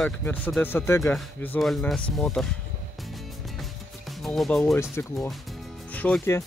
Так, Mercedes Atega, визуальный осмотр. Ну, лобовое стекло. В шоке.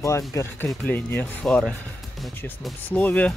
Бампер, крепление фары на честном слове.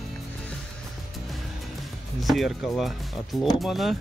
Зеркало отломано.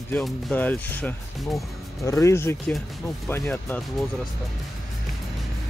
Идем дальше. Ну, рыжики. Ну, понятно, от возраста.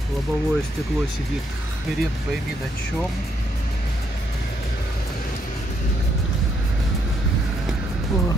Лобовое стекло сидит хрен пойми на чем. О.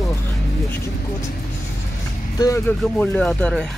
Ох, ешкин кот. Так, аккумуляторы.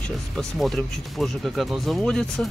Сейчас посмотрим чуть позже, как оно заводится.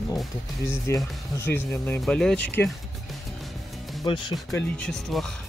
Ну, тут везде жизненные болячки в больших количествах.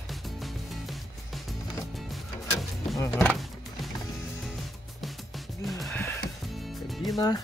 Ага. Кабина.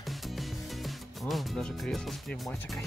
О, даже кресло с пневматикой.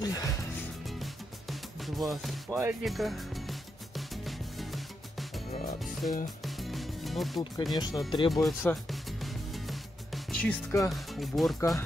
Ой. Два спальника. Рация. Ну тут, конечно, требуется чистка, уборка.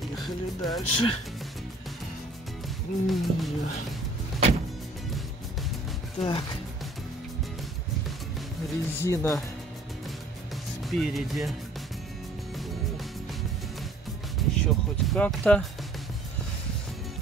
Поехали дальше. Так. Резина спереди. Еще хоть как-то.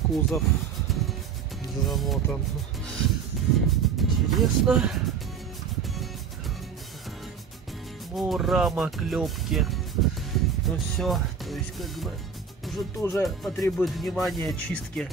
Кузов замотан. Интересно. Ну, рама, клепки. Ну все, то есть как бы уже тоже потребует внимания чистки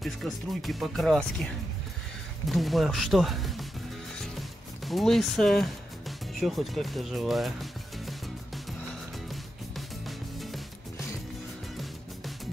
пескоструйки покраски. Думаю, что лысая, еще хоть как-то живая.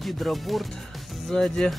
Гидроборд сзади.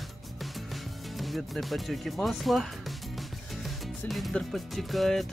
Видны потеки масла. Цилиндр подтекает.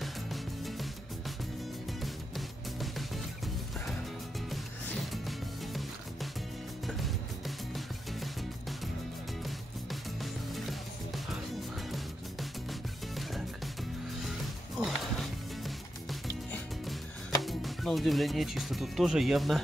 На удивление чисто. Тут тоже явно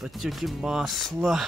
подтеки масла.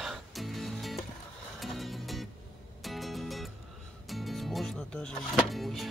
Возможно, даже живой.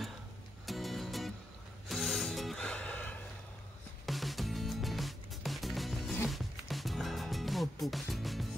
Ну, тут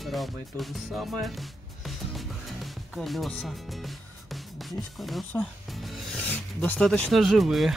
с рамой то же самое. Колеса. Здесь колеса достаточно живые.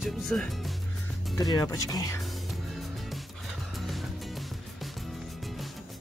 Сходим за тряпочкой.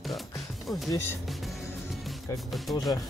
Так, ну здесь как бы тоже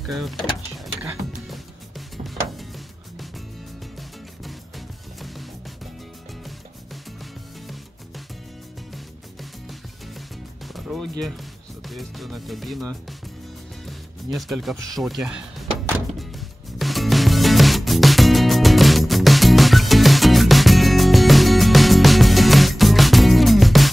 такая вот печалька. Пороги, соответственно, кабина несколько в шоке.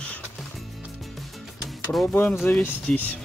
Что ж, пробуем завестись.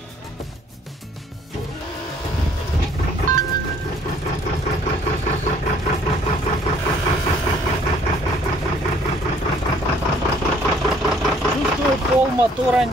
Чувствую, пол мотора